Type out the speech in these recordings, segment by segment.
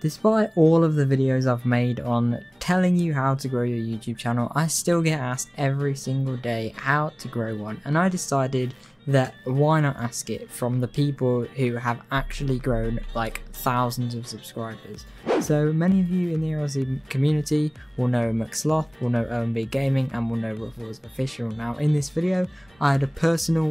Despite all of the videos I've made on telling you how to grow your YouTube channel, I still get asked every single day how to grow one and I decided that why not ask it from the people who have actually grown like thousands of subscribers. So many of you in the RLC community will know McSloth, will know OMB Gaming and will know Ruffles Official. Now in this video I had a personal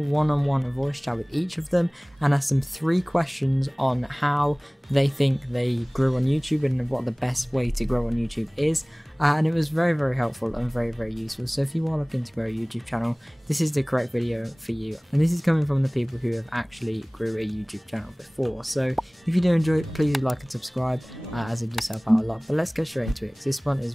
one-on-one -on -one voice chat with each of them and asked them three questions on how they think they grew on YouTube and what the best way to grow on YouTube is uh, and it was very very helpful and very very useful. So if you are looking to grow a YouTube channel this is the correct video for you. And this is coming from the people who have actually grew a YouTube channel before. So if you do enjoy it please like and subscribe uh, as it does help out a lot but let's get straight into it because this one is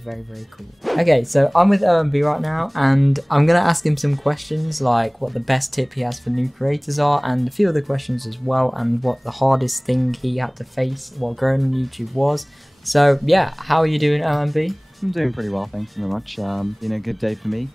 very very cool. Okay so I'm with OMB right now and I'm gonna ask him some questions like what the best tip he has for new creators are and a few other questions as well and what the hardest thing he had to face while growing on YouTube was. So yeah how are you doing OMB? I'm doing pretty well, thank you very much. Um, been a good day for me.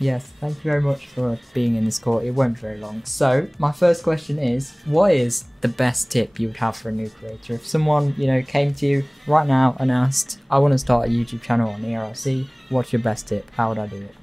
Yes, thank you very much for being in this call. It won't be very long. So, my first question is, what is the best tip you would have for a new creator? If someone, you know, came to you right now and asked, I want to start a YouTube channel on ERLC, what's your best tip? How would I do it?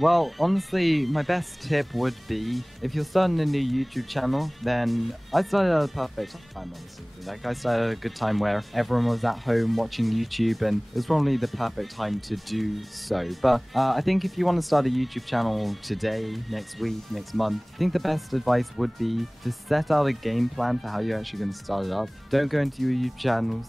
Well, honestly, my best tip would be if you're starting a new YouTube channel, then I started at a perfect time, honestly. Like, I started at a good time where everyone was at home watching YouTube, and it was probably the perfect time to do so. But uh, I think if you want to start a YouTube channel today, next week, next month, I think the best advice would be to set out a game plan for how you're actually going to start it up. Don't go into your YouTube channels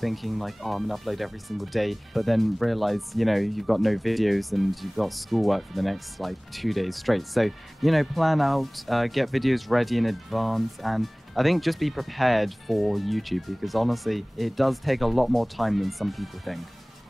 thinking, like, oh, I'm going to upload every single day, but then realize, you know, you've got no videos and you've got schoolwork for the next like two days straight. So, you know, plan out, uh, get videos ready in advance, and I think just be prepared for YouTube because honestly, it does take a lot more time than some people think.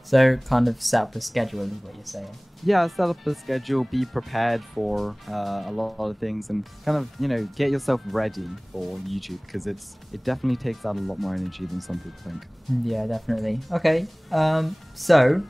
So, kind of set up a schedule is what you're saying. Yeah, set up a schedule, be prepared for uh, a lot of things, and kind of you know get yourself ready for YouTube because it's it definitely takes out a lot more energy than some people think. Yeah, definitely. Okay, um, so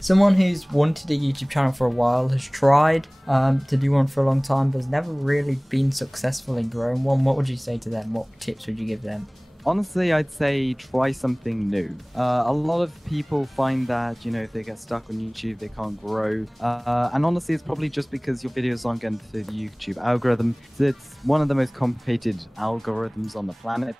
someone who's wanted a YouTube channel for a while, has tried um, to do one for a long time, but has never really been successful in growing one, what would you say to them? What tips would you give them? Honestly, I'd say try something new. Uh, a lot of people find that, you know, if they get stuck on YouTube, they can't grow. Uh, and honestly, it's probably just because your videos aren't getting through the YouTube algorithm. It's one of the most complicated algorithms on the planet,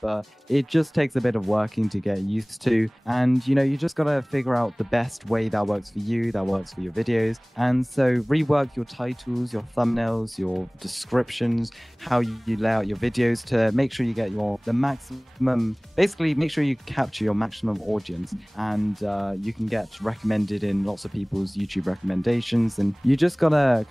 but it just takes a bit of working to get used to. And, you know, you just got to figure out the best way that works for you, that works for your videos. And so rework your titles, your thumbnails, your descriptions, how you lay out your videos to make sure you get your the maximum um, basically make sure you capture your maximum audience and uh, you can get recommended in lots of people's YouTube recommendations. And you just gotta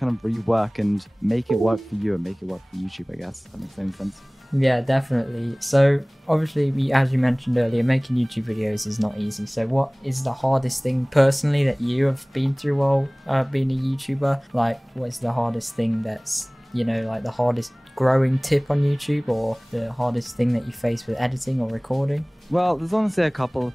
kind of rework and make it work for you and make it work for YouTube, I guess. That makes any sense. Yeah, definitely. So, obviously, we, as you mentioned earlier, making YouTube videos is not easy. So, what is the hardest thing personally that you have been through while uh, being a YouTuber? Like, what is the hardest thing that's, you know, like the hardest growing tip on YouTube or the hardest thing that you face with editing or recording? Well, there's honestly a couple of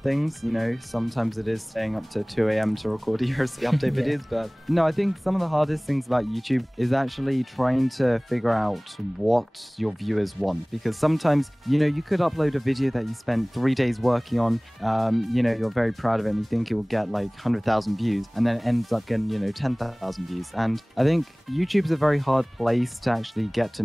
things. You know, sometimes it is staying up to 2 a.m. to record ERLC update yeah. videos, but no, I think some of the hardest things about YouTube is actually trying to figure out what your viewers want. Because sometimes, you know, you could upload a video that you spent three days working on. Um, you know, you're very proud of it and you think it will get like 100,000 views, and then it ends up getting, you know, 10,000 views. And I think YouTube is a very hard place to actually get to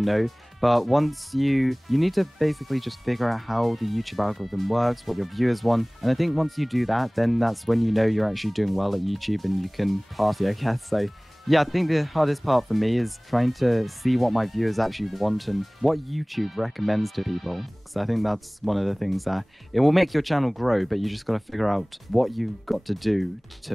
know but once you you need to basically just figure out how the YouTube algorithm works, what your viewers want, and I think once you do that, then that's when you know you're actually doing well at YouTube and you can party, I guess. So yeah, I think the hardest part for me is trying to see what my viewers actually want and what YouTube recommends to people. Because I think that's one of the things that it will make your channel grow, but you just got to figure out what you've got to do to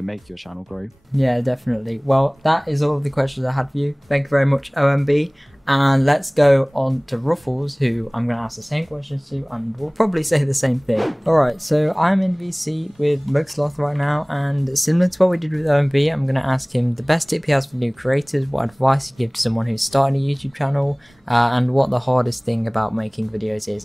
make your channel grow. Yeah, definitely. Well, that is all of the questions I had for you. Thank you very much, OMB. And let's go on to Ruffles, who I'm going to ask the same questions to, and we'll probably say the same thing. Alright, so I'm in VC with McSloth right now, and similar to what we did with OMB, I'm going to ask him the best tip he has for new creators, what advice he gives to someone who's starting a YouTube channel, uh, and what the hardest thing about making videos is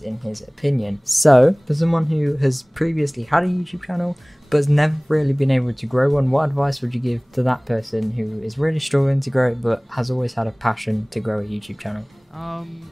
in his opinion. So, for someone who has previously had a YouTube channel, but has never really been able to grow one, what advice would you give to that person who is really struggling to grow it but has always had a passion to grow a YouTube channel? Um,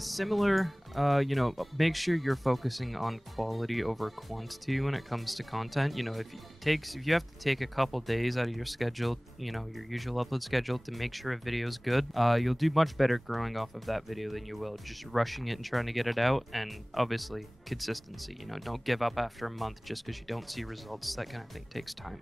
similar. uh, you know, make sure you're focusing on quality over quantity when it comes to content. You know, if it takes, if you have to take a couple days out of your schedule, you know, your usual upload schedule to make sure a video is good, uh, you'll do much better growing off of that video than you will just rushing it and trying to get it out. And obviously, consistency. You know, don't give up after a month just because you don't see results. That kind of thing takes time.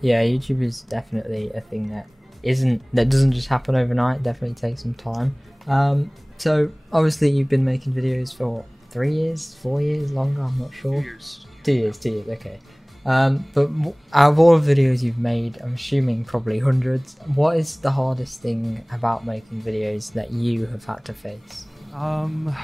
Yeah, YouTube is definitely a thing that isn't that doesn't just happen overnight. Definitely takes some time. Um, so obviously you've been making videos for three years, four years, longer. I'm not sure. Two years. Two years, two years. Okay. Um, but out of all the videos you've made, I'm assuming probably hundreds. What is the hardest thing about making videos that you have had to face? Um,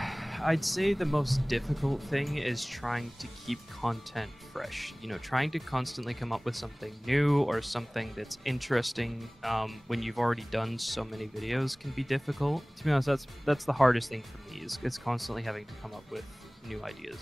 I'd say the most difficult thing is trying to keep content fresh. You know, trying to constantly come up with something new or something that's interesting um, when you've already done so many videos can be difficult. To be honest, that's that's the hardest thing for me is, is constantly having to come up with new ideas.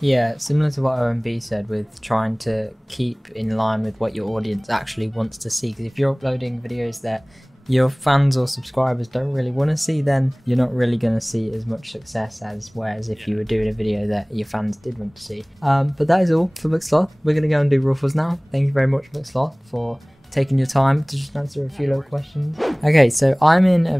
Yeah, similar to what OMB said with trying to keep in line with what your audience actually wants to see. Because if you're uploading videos that your fans or subscribers don't really want to see, then you're not really going to see as much success as whereas if you were doing a video that your fans did want to see. Um, but that is all for McSloth. We're going to go and do Ruffles now. Thank you very much, McSloth, for taking your time to just answer a few little questions. Okay, so I'm in a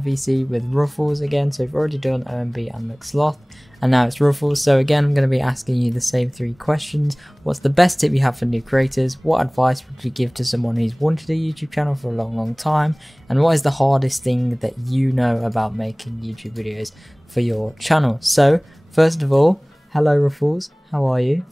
VC with Ruffles again. So we've already done OMB and McSloth, and now it's Ruffles. So again, I'm going to be asking you the same three questions. What's the best tip you have for new creators? What advice would you give to someone who's wanted a YouTube channel for a long, long time? And what is the hardest thing that you know about making YouTube videos for your channel? So first of all, hello Ruffles, how are you?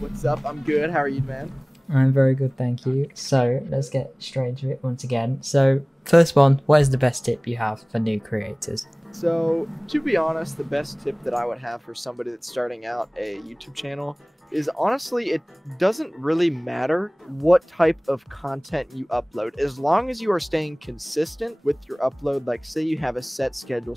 What's up? I'm good. How are you, man? I'm very good, thank you. So let's get straight into it once again. So first one, what is the best tip you have for new creators? So, to be honest, the best tip that I would have for somebody that's starting out a YouTube channel is honestly, it doesn't really matter what type of content you upload. As long as you are staying consistent with your upload, like say you have a set schedule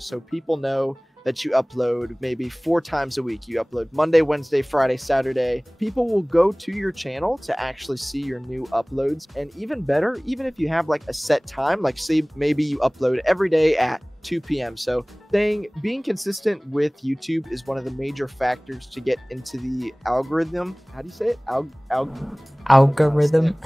so people know that you upload maybe four times a week. You upload Monday, Wednesday, Friday, Saturday. People will go to your channel to actually see your new uploads. And even better, even if you have like a set time, like say maybe you upload every day at 2 p.m. So staying being consistent with YouTube is one of the major factors to get into the algorithm. How do you say it? Al- al- Algorithm.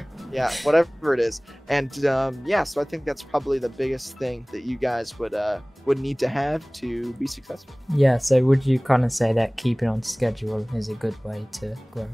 yeah, whatever it is. And um, yeah, so I think that's probably the biggest thing that you guys would uh, would need to have to be successful. yeah, so would you kind of say that keeping on schedule is a good way to grow?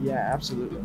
Yeah, absolutely.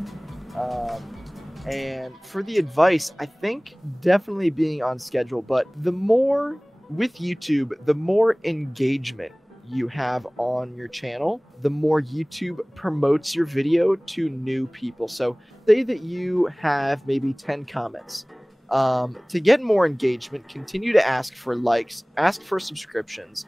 Um, and for the advice, I think definitely being on schedule, but the more with YouTube, the more engagement you have on your channel, the more YouTube promotes your video to new people. So, say that you have maybe 10 comments. Um, to get more engagement, continue to ask for likes, ask for subscriptions,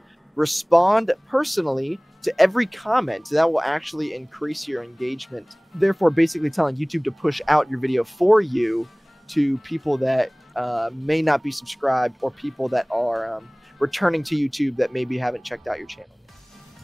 respond personally to every comment that will actually increase your engagement. Therefore, basically telling YouTube to push out your video for you to people that uh, may not be subscribed or people that are um, returning to YouTube that maybe haven't checked out your channel. yet.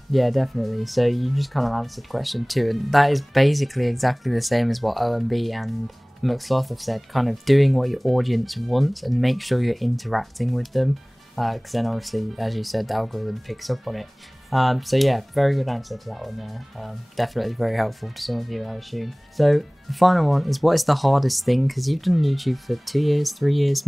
Yeah, definitely. So you just kind of answered question two, and that is basically exactly the same as what OMB and McSloth have said. Kind of doing what your audience wants and make sure you're interacting with them, because then obviously, as you said, the algorithm picks up on it. Um, so yeah, very good answer to that one there. Um, definitely very helpful to some of you, I assume. So the final one is what is the hardest thing? Because you've done YouTube for two years, three years,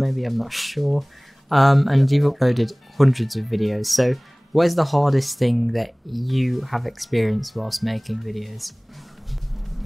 maybe I'm not sure, um, and you've uploaded hundreds of videos. So what is the hardest thing that you have experienced whilst making videos?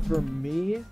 For me,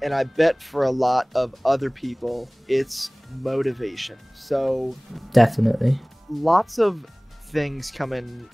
and I bet for a lot of other people, it's motivation. So Definitely. lots of things come in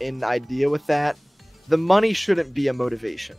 in idea with that. The money shouldn't be a motivation,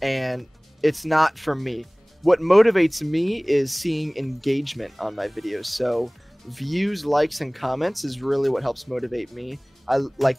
and it's not for me. What motivates me is seeing engagement on my videos. So views, likes, and comments is really what helps motivate me. I like.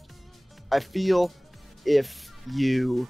I feel if you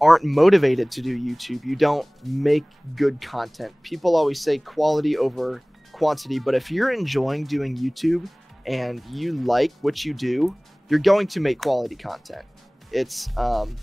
aren't motivated to do YouTube, you don't make good content. People always say quality over quantity, but if you're enjoying doing YouTube and you like what you do, you're going to make quality content. It's um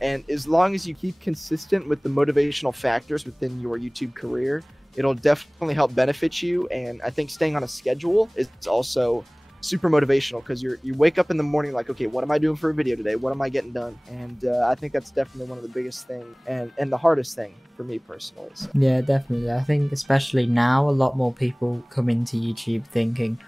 and as long as you keep consistent with the motivational factors within your YouTube career, it'll definitely help benefit you and I think staying on a schedule is also super motivational because you're you wake up in the morning like, okay, what am I doing for a video today? What am I getting done? And uh, I think that's definitely one of the biggest thing and and the hardest thing for me personally. So. Yeah, definitely. I think especially now, a lot more people come into YouTube thinking,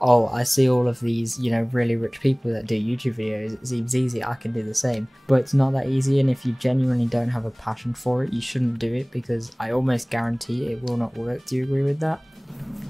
"Oh, I see all of these, you know, really rich people that do YouTube videos. It seems easy. I can do the same." But it's not that easy. And if you genuinely don't have a passion for it, you shouldn't do it because I almost guarantee it will not work. Do you agree with that?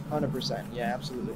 Hundred percent. Yeah, absolutely.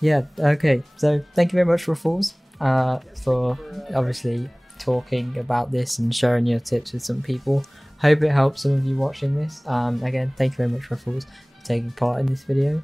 Yeah. Okay. So thank you very much, Ruffles, uh, Yes, for for, uh, obviously talking about this and sharing your tips with some people. Hope it helps some of you watching this. Um, again, thank you very much, Ruffles, taking part in this video.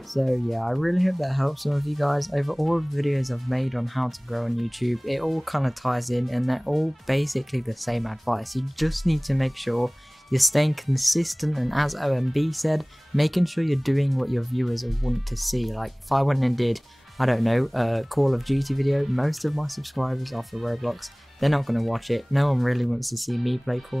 So yeah, I really hope that helps some of you guys. Over all the videos I've made on how to grow on YouTube, it all kind of ties in and they're all basically the same advice. You just need to make sure you're staying consistent and as OMB said, making sure you're doing what your viewers want to see. Like if I went and did, I don't know, a Call of Duty video, most of my subscribers are for Roblox. They're not going to watch it. No one really wants to see me play Call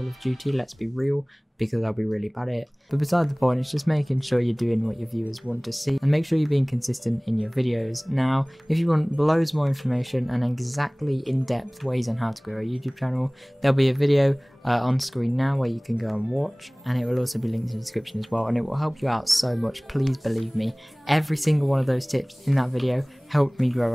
of Duty, let's be real, because I'll be really bad at it. But beside the point, it's just making sure you're doing what your viewers want to see and make sure you're being consistent in your videos. Now, if you want loads more information and exactly in-depth ways on how to grow a YouTube channel, there'll be a video uh, on screen now where you can go and watch and it will also be linked in the description as well and it will help you out so much. Please believe me every single one of those tips in that video helped me grow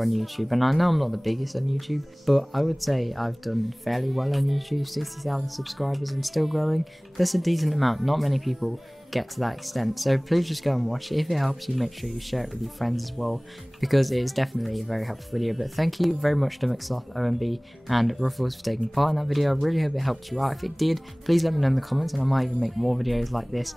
on youtube and i know i'm not the biggest on youtube but i would say i've done fairly well on youtube 60000 subscribers and still growing. That's a decent amount. Not many people get to that extent. So please just go and watch it. If it helps you make sure you share it with your friends as well because it is definitely a very helpful video. But thank you very much to McSloth omb and ruffles for taking part in that video. I really hope it helped you out. If it did please let me know in the comments and i might even make more videos like this.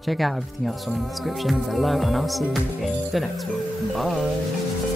Check out everything else on the description below and i'll see you in the next one. Bye